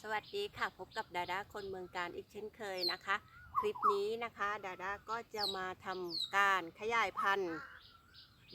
สวัสดีค่ะพบกับดาดาคนเมืองการอีกเช่นเคยนะคะ คลิปนี้นะคะดาดาก็จะมาทำการขยายพันธุ์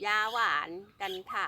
ยาหวานกันค่ะ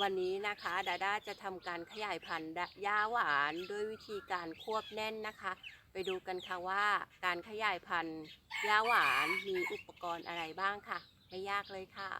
วันนี้นะคะดาดาจะทำการขยายพันธุ์ยาหวานด้วยวิธีการควบแน่นนะคะ ไปดูกันค่ะว่าการขยายพันธุ์ยาหวานมีอุปกรณ์อะไรบ้างค่ะ ไม่ยากเลยค่ะ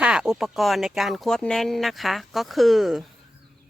ค่ะอุปกรณ์ในการควบแน่นนะคะก็คือ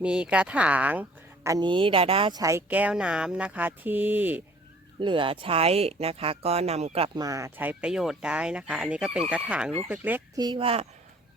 มีกระถาง อันนี้ดาด้าใช้แก้วน้ำนะคะที่เหลือใช้นะคะ ก็นำกลับมาใช้ประโยชน์ได้นะคะ อันนี้ก็เป็นกระถางลูกเล็ก ๆ ที่ว่า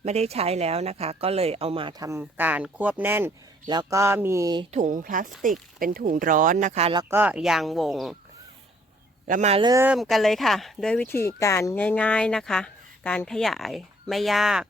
ไม่ได้ใช้แล้วนะคะ ก็เลยเอามาทำการควบแน่น แล้วก็มีถุงพลาสติกเป็นถุงร้อนนะคะ แล้วก็ยางวง เรามาเริ่มกันเลยค่ะ ด้วยวิธีการง่าย ๆนะคะ การขยายไม่ยาก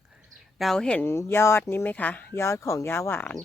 เราเห็นยอดนี้ไหมคะ ยอดของยาหวาน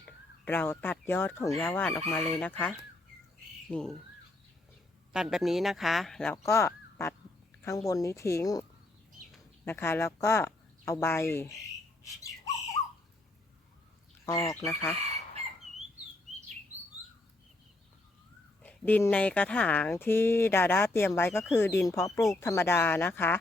เราตัดยอดของยาหวานออกมาเลยนะคะ นี่ ตัดแบบนี้นะคะ แล้วก็ตัดข้างบนนี้ทิ้งนะคะ แล้วก็เอาใบ ออกนะคะ ดินในกระถางที่ดาด้าเตรียมไว้ก็คือดินเพาะปลูกธรรมดานะคะ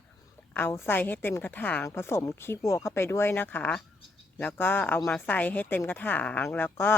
เอาใส่ให้เต็มกระถางผสมขี้วัวเข้าไปด้วยนะคะ แล้วก็เอามาใส่ให้เต็มกระถาง แล้วก็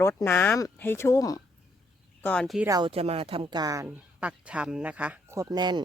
รดน้ำให้ชุ่ม ก่อนที่เราจะมาทำการปักชำนะคะ ควบแน่น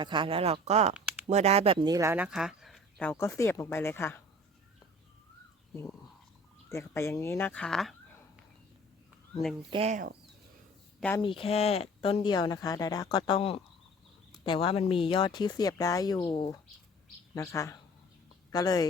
นะคะ แล้วเราก็เมื่อได้แบบนี้แล้วนะคะ เราก็เสียบลงไปเลยค่ะเสียบไปอย่างนี้นะคะหนึ่งแก้วด้ามีแค่ต้นเดียวนะคะ ดาด้าก็ต้อง แต่ว่ามันมียอดที่เสียบได้อยู่นะคะ ก็เลย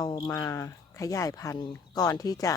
เอามาขยายพันธุ์ก่อนที่จะ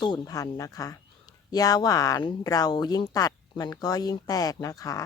สูญพันธุ์นะคะยาหวานเรายิ่งตัดมันก็ยิ่งแตกนะคะ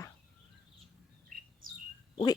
อุ๊ย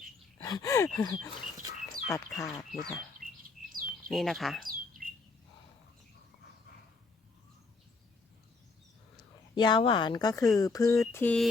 ตัดขาดนี่ค่ะ นี่นะคะ ยาหวานก็คือพืชที่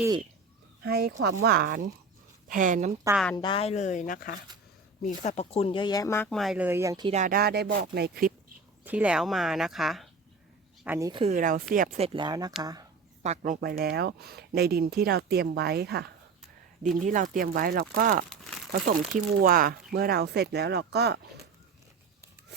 ให้ความหวานแทนน้ำตาลได้เลยนะคะ มีสรรพคุณเยอะแยะมากมายเลย อย่างที่ดาด้าได้บอกในคลิปที่แล้วมานะคะ อันนี้คือเราเสียบเสร็จแล้วนะคะ ปักลงไปแล้ว ในดินที่เราเตรียมไว้ค่ะ ดินที่เราเตรียมไว้เราก็ผสมขี้วัว เมื่อเราเสร็จแล้วเราก็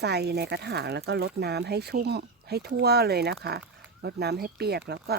ใส่ในกระถางแล้วก็ลดน้ำให้ชุ่มให้ทั่วเลยนะคะลดน้ำให้เปียกแล้วก็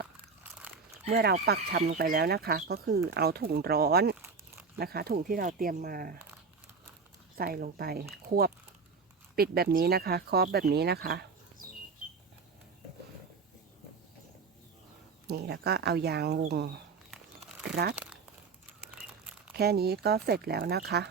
เมื่อเราปักชำลงไปแล้วนะคะ ก็คือเอาถุงร้อนนะคะ ถุงที่เราเตรียมมา ใส่ลงไป ควบปิดแบบนี้นะคะ ครอบแบบนี้นะคะ นี่แล้วก็เอายางวงรัด แค่นี้ก็เสร็จแล้วนะคะ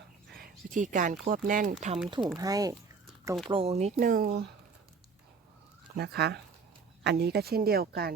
วิธีการควบแน่นทำถุงให้ตรงโปรงนิดนึงนะคะ อันนี้ก็เช่นเดียวกัน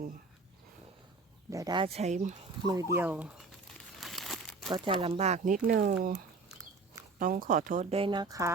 เดี๋ยวได้ใช้มือเดียว ก็จะลำบากนิดนึง ต้องขอโทษด้วยนะคะ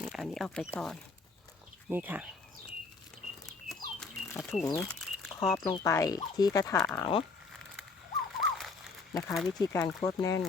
นี่อันนี้ออกไปก่อน นี่ค่ะเอาถุงครอบลงไปที่กระถางนะคะ วิธีการควบแน่น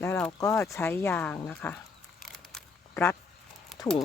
แล้วเราก็ใช้ยางนะคะ รัดถุง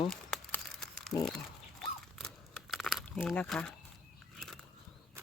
นี่นี่นะคะ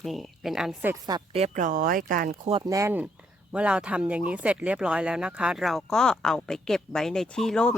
นี่เป็นอันเสร็จสับเรียบร้อยการควบแน่น มื่อเราทำอย่างนี้เสร็จเรียบร้อยแล้วนะคะ เราก็เอาไปเก็บไว้ในที่ร่ม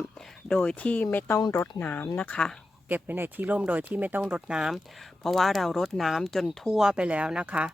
โดยที่ไม่ต้องรดน้ำนะคะ เก็บไว้ในที่ร่มโดยที่ไม่ต้องรดน้ำเพราะว่าเรารดน้ำจนทั่วไปแล้วนะคะ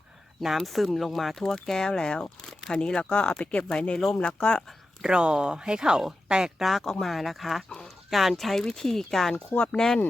น้ำซึมลงมาทั่วแก้วแล้ว คราวนี้เราก็เอาไปเก็บไว้ในร่มแล้วก็รอให้เขาแตกรากออกมานะคะ การใช้วิธีการควบแน่น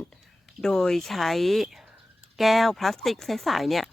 โดยใช้แก้วพลาสติกใสๆเนี่ย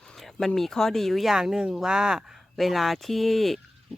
มันมีข้อดีอยู่อย่างหนึ่งว่าเวลาที่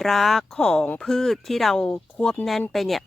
รากของพืชที่เราควบแน่นไปเนี่ย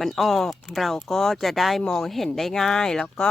มันออกเราก็จะได้มองเห็นได้ง่าย แล้วก็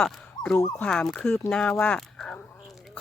รู้ความคืบหน้าว่า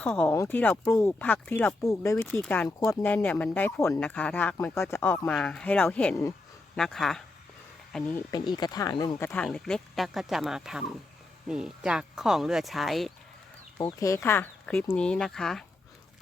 ของที่เราปลูกผักที่เราปลูกด้วยวิธีการควบแน่นเนี่ยมันได้ผลนะคะ รากมันก็จะออกมาให้เราเห็นนะคะ อันนี้เป็นอีกกระถางหนึ่งกระถางเล็กๆแล้วก็จะมาทำนี่จากของเหลือใช้ โอเคค่ะ คลิปนี้นะคะ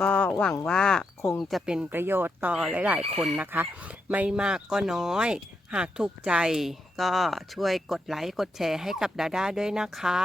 ก็หวังว่าคงจะเป็นประโยชน์ต่อหลาย ๆ คนนะคะ ไม่มากก็น้อย หากถูกใจก็ช่วยกดไลค์กดแชร์ให้กับดาด้าด้วยนะคะ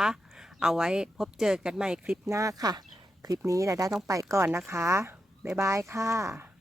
เอาไว้พบเจอกันใหม่คลิปหน้าค่ะ คลิปนี้ดาด้าต้องไปก่อนนะคะ บ๊ายบายค่ะ